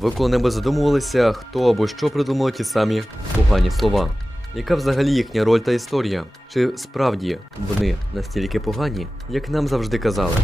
Ви коли-небудь задумувалися, хто або що придумали ті самі погані слова? Яка взагалі їхня роль та історія? Чи справді вони настільки погані, як нам завжди казали?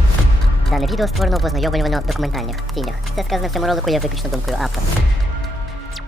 Дане відео створено в ознайомлювально-документальних цілях. Це сказано в цьому ролику є виключно думкою автора.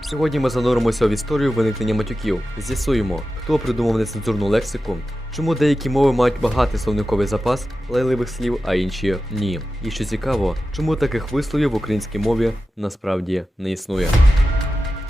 Сьогодні ми зануримося в історію виникнення матюків, з'ясуємо, хто придумав нецензурну лексику, чому деякі мови мають багатий словниковий запас лайливих слів, а інші ні. І що цікаво, чому таких висловів в українській мові насправді не існує.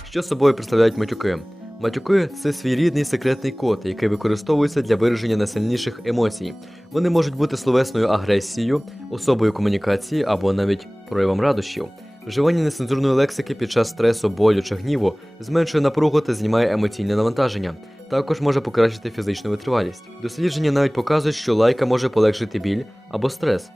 Що собою представляють матюки? Матюки це своєрідний секретний код, який використовується для вираження найсильніших емоцій. Вони можуть бути словесною агресією, особою комунікації або навіть проявом радощів. Вживання нецензурної лексики під час стресу, болю чи гніву зменшує напругу та знімає емоційне навантаження. Також може покращити фізичну витривалість. Дослідження навіть показують, що лайка може полегшити біль або стрес.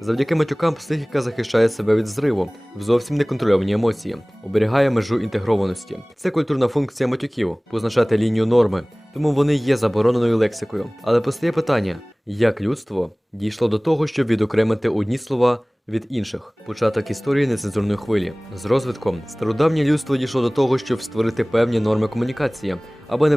Завдяки матюкам психіка захищає себе від зриву в зовсім неконтрольовані емоції, оберігає межу інтегрованості. Це культурна функція матюків позначати лінію норми, тому вони є забороненою лексикою. Але постає питання, як людство дійшло до того, щоб відокремити одні слова від інших. Початок історії нецензурної хвилі. З розвитком стародавнє людство дійшло до того, щоб створити певні норми комунікації, аби не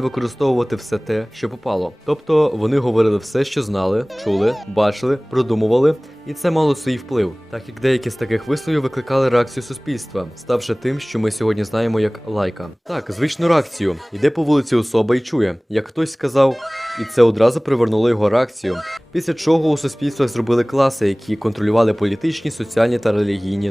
використовувати все те, що попало. Тобто вони говорили все, що знали, чули, бачили, продумували, і це мало свій вплив, так як деякі з таких висловів викликали реакцію суспільства, ставши тим, що ми сьогодні знаємо як лайка. Так, звичну реакцію. Йде по вулиці особа і чує, як хтось сказав, і це одразу привернуло його реакцію. Після чого у суспільствах зробили класи, які контролювали політичні, соціальні та релігійні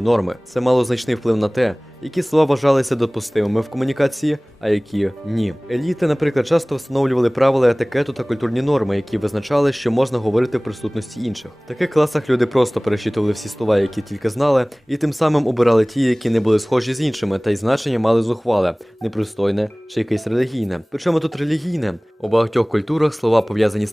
норми. Це мало значний вплив на те, які слова вважалися допустимими в комунікації, а які ні. Еліти, наприклад, часто встановлювали правила етикету та культурні норми, які визначали, що можна говорити в присутності інших. В таких класах люди просто перечитували всі слова, які тільки знали, і тим самим обирали ті, які не були схожі з іншими, та й значення мали зухвале, непристойне чи якесь релігійне. Причому тут релігійне у багатьох культурах слова пов'язані з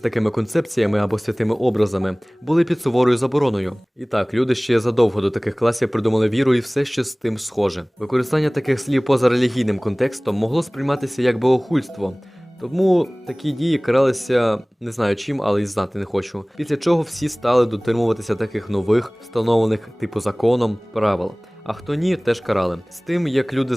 такими концепціями або святими образами, були під суворою забороною. І так, люди ще задовго до таких класів придумали віру і все, що з тим схоже. Використання таких слів поза релігійним контекстом могло сприйматися як богохульство. Тому такі дії каралися не знаю чим, але й знати не хочу. Після чого всі стали дотримуватися таких нових, встановлених типу законом правил. А хто ні, теж карали. З тим, як люди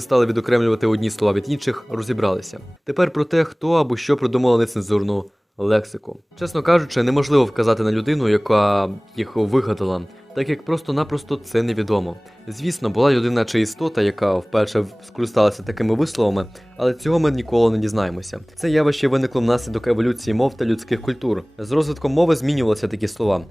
стали відокремлювати одні слова від інших, розібралися. Тепер про те, хто або що придумала нецензурну лексику. Чесно кажучи, неможливо вказати на людину, яка їх вигадала, так як просто-напросто це невідомо. Звісно, була людина чи істота, яка вперше скористалася такими висловами, але цього ми ніколи не дізнаємося. Це явище виникло внаслідок еволюції мов та людських культур. З розвитком мови змінювалися такі слова,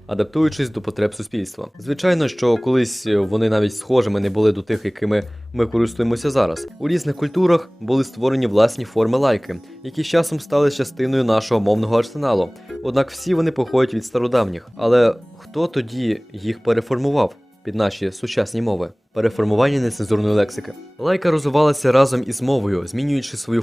адаптуючись до потреб суспільства. Звичайно, що колись вони навіть схожими не були до тих, якими ми користуємося зараз. У різних культурах були створені власні форми лайки, які з часом стали частиною нашого мовного арсеналу. Однак всі вони походять від стародавніх. Але хто тоді їх переформував? під наші сучасні мови. Переформування нецензурної лексики. Лайка розвивалася разом із мовою, змінюючи свою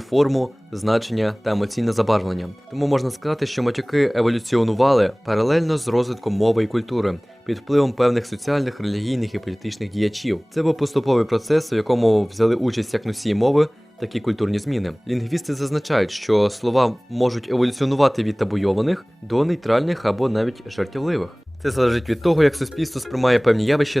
форму, значення та емоційне забарвлення. Тому можна сказати, що матюки еволюціонували паралельно з розвитком мови і культури під впливом певних соціальних, релігійних і політичних діячів. Це був поступовий процес, у якому взяли участь як носії мови. Такі культурні зміни. Лінгвісти зазначають, що слова можуть еволюціонувати від табуйованих до нейтральних або навіть жартівливих. Це залежить від того, як суспільство сприймає певні явища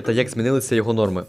та як змінилися його норми.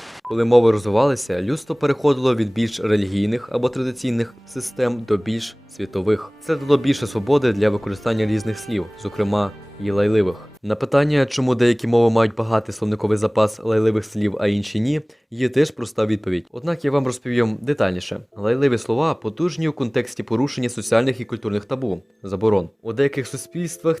Коли мови розвивалися, людство переходило від більш релігійних або традиційних систем до більш світових. Це дало більше свободи для використання різних слів, зокрема і лайливих. На питання, чому деякі мови мають багатий словниковий запас лайливих слів, а інші ні, є теж проста відповідь. Однак я вам розповім детальніше. Лайливі слова потужні у контексті порушення соціальних і культурних табу, заборон. У деяких суспільствах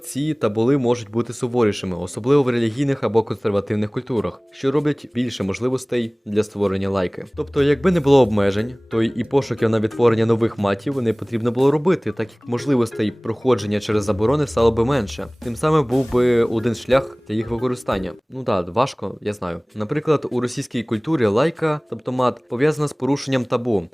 ці табули можуть бути суворішими, особливо в релігійних або консервативних культурах, що роблять більше можливостей для створення лайки. Тобто, якби не було обмежень, то і пошуків на відтворення нових матів не потрібно було робити, так як можливостей проходження через заборони стало би менше. Тим самим був би один шлях для їх використання. Ну так, важко, я знаю. Наприклад, у російській культурі лайка, тобто мат, пов'язана з порушенням табу,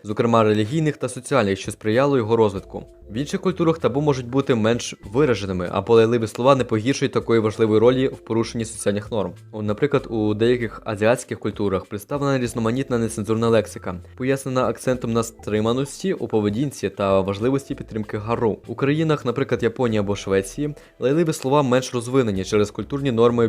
зокрема релігійних та соціальних, що сприяло його розвитку. В інших культурах табу можуть бути менш вираженими, а полайливі слова не погіршують такої важливої ролі в порушенні соціальних норм. Наприклад, у деяких азіатських культурах представлена різноманітна нецензурна лексика, пояснена акцентом на стриманості у поведінці та важливості підтримки гару. У країнах, наприклад, Японії або Швеції, лайливі слова слова менш розвинені через культурні норми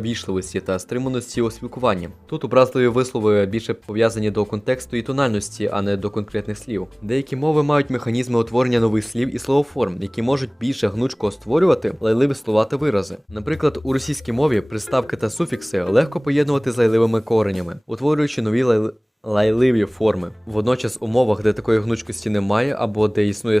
вічливості та стриманості у спілкуванні. Тут образливі вислови більше пов'язані до контексту і тональності, а не до конкретних слів. Деякі мови мають механізми утворення нових слів і словоформ, які можуть більше гнучко створювати лайливі слова та вирази. Наприклад, у російській мові приставки та суфікси легко поєднувати з лайливими коренями, утворюючи нові лайли... Лайливі форми. Водночас, у мовах, де такої гнучкості немає, або де існує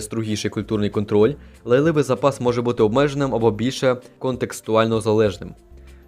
строгіший культурний контроль, лайливий запас може бути обмеженим або більше контекстуально залежним.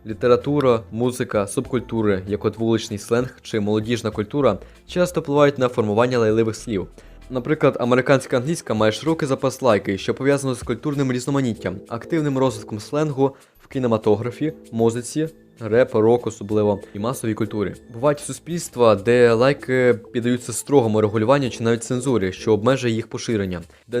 Література, музика, субкультури, як от вуличний сленг чи молодіжна культура, часто впливають на формування лайливих слів. Наприклад, американська англійська має широкий запас лайки, що пов'язано з культурним різноманіттям, активним розвитком сленгу в кінематографі, музиці, реп, рок особливо і масовій культурі. Бувають суспільства, де лайки піддаються строгому регулюванню чи навіть цензурі, що обмежує їх поширення. Де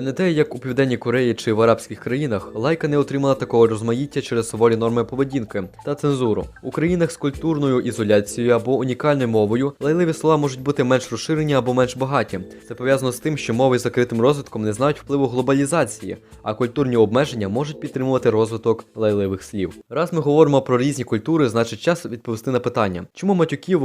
не те, як у Південній Кореї чи в арабських країнах, лайка не отримала такого розмаїття через суворі норми поведінки та цензуру. У країнах з культурною ізоляцією або унікальною мовою лайливі слова можуть бути менш розширені або менш багаті. Це пов'язано з тим, що мови з закритим розвитком не знають впливу глобалізації, а культурні обмеження можуть підтримувати розвиток лайливих слів. Раз ми говоримо про різні культури, значить час відповісти на питання, чому матюків в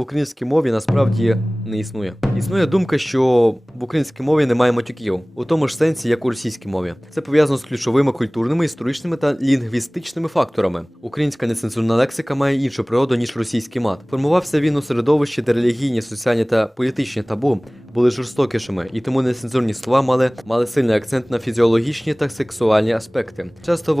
українській мові насправді не існує. Існує думка, що в українській мові немає матюків, у тому ж сенсі, як у російській мові. Це пов'язано з ключовими культурними, історичними та лінгвістичними факторами. Українська нецензурна лексика має іншу природу, ніж російський мат. Формувався він у середовищі, де релігійні, соціальні та політичні табу були жорстокішими, і тому нецензурні слова мали, мали сильний акцент на фізіологічні та сексуальні аспекти, часто в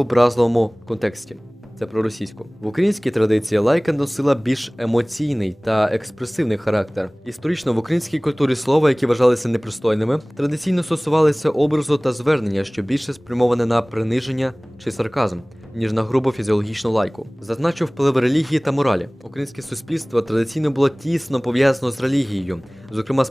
образливому контексті. Це про російську. В українській традиції лайка носила більш емоційний та експресивний характер. Історично в українській культурі слова, які вважалися непристойними, традиційно стосувалися образу та звернення, що більше спрямоване на приниження чи сарказм. Ніж на грубо фізіологічну лайку. Зазначу вплив релігії та моралі. Українське суспільство традиційно було тісно пов'язано з релігією, зокрема з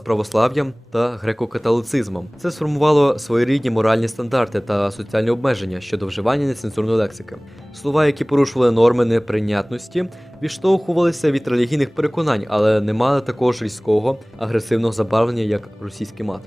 православ'ям та греко-католицизмом. Це сформувало своєрідні моральні стандарти та соціальні обмеження щодо вживання нецензурної лексики. Слова, які порушували норми неприйнятності, відштовхувалися від релігійних переконань, але не мали такого ж різкого агресивного забарвлення, як російський мат.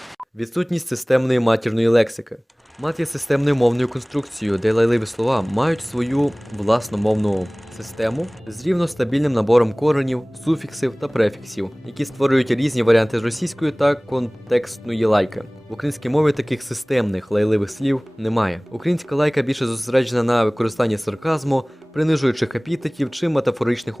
Відсутність системної матірної лексики. Мат є системною мовною конструкцією, де лайливі слова мають свою власну мовну систему з рівностабільним набором коренів, суфіксів та префіксів, які створюють різні варіанти з російської та контекстної лайки. В українській мові таких системних лайливих слів немає. Українська лайка більше зосереджена на використанні сарказму, принижуючих епітетів чи метафоричних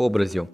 образів.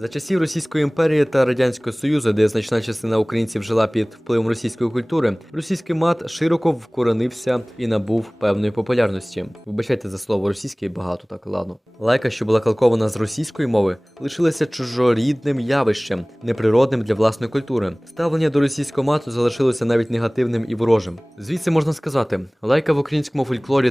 За часів Російської імперії та Радянського Союзу, де значна частина українців жила під впливом російської культури, російський мат широко вкоренився і набув певної популярності. Вибачайте за слово російське багато, так ладно. Лайка, що була калкована з російської мови, лишилася чужорідним явищем, неприродним для власної культури. Ставлення до російського мату залишилося навіть негативним і ворожим. Звідси можна сказати, лайка в українському фольклорі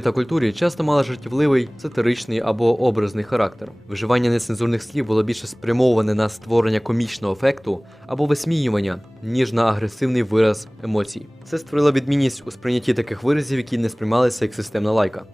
та культурі часто мала жартівливий, сатиричний або образний характер. Вживання нецензурних слів було більше спрямоване на створення комічного ефекту або висміювання, ніж на агресивний вираз емоцій. Це створило відмінність у сприйнятті таких виразів, які не сприймалися як системна лайка.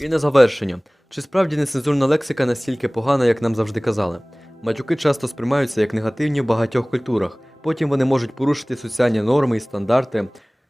І на завершення, чи справді нецензурна лексика настільки погана, як нам завжди казали? Матюки часто сприймаються як негативні в багатьох культурах, потім вони можуть порушити соціальні норми і стандарти,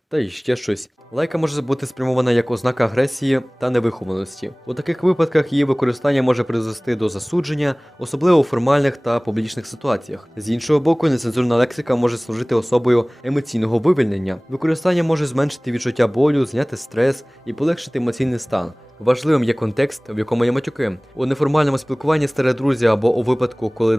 та й ще щось. Лайка може бути спрямована як ознака агресії та невихованості. У таких випадках її використання може призвести до засудження, особливо у формальних та публічних ситуаціях. З іншого боку, нецензурна лексика може служити особою емоційного вивільнення. Використання може зменшити відчуття болю, зняти стрес і полегшити емоційний стан. Важливим є контекст, в якому є матюки. У неформальному спілкуванні старе друзі або у випадку, коли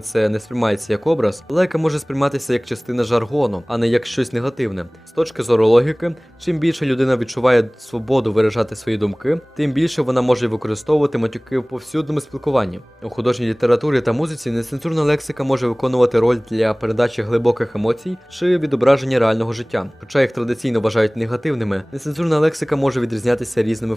це не сприймається як образ, лайка може сприйматися як частина жаргону, а не як щось негативне. З точки зору логіки, чим більше людина відчуває свободу виражати свої думки, тим більше вона може використовувати матюки в повсюдному спілкуванні. У художній літературі та музиці нецензурна лексика може виконувати роль для передачі глибоких емоцій чи відображення реального життя. Хоча їх традиційно вважають негативними, нецензурна лексика може відрізнятися різними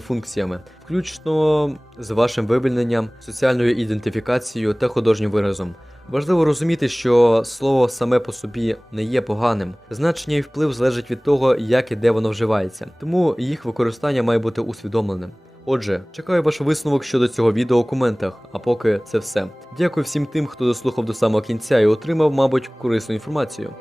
функціями, включно з вашим вивільненням, соціальною ідентифікацією та художнім виразом. Важливо розуміти, що слово саме по собі не є поганим. Значення і вплив залежить від того, як і де воно вживається, тому їх використання має бути усвідомленим. Отже, чекаю ваш висновок щодо цього відео у коментах, а поки це все. Дякую всім тим, хто дослухав до самого кінця і отримав, мабуть, корисну інформацію.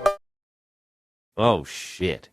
Oh shit.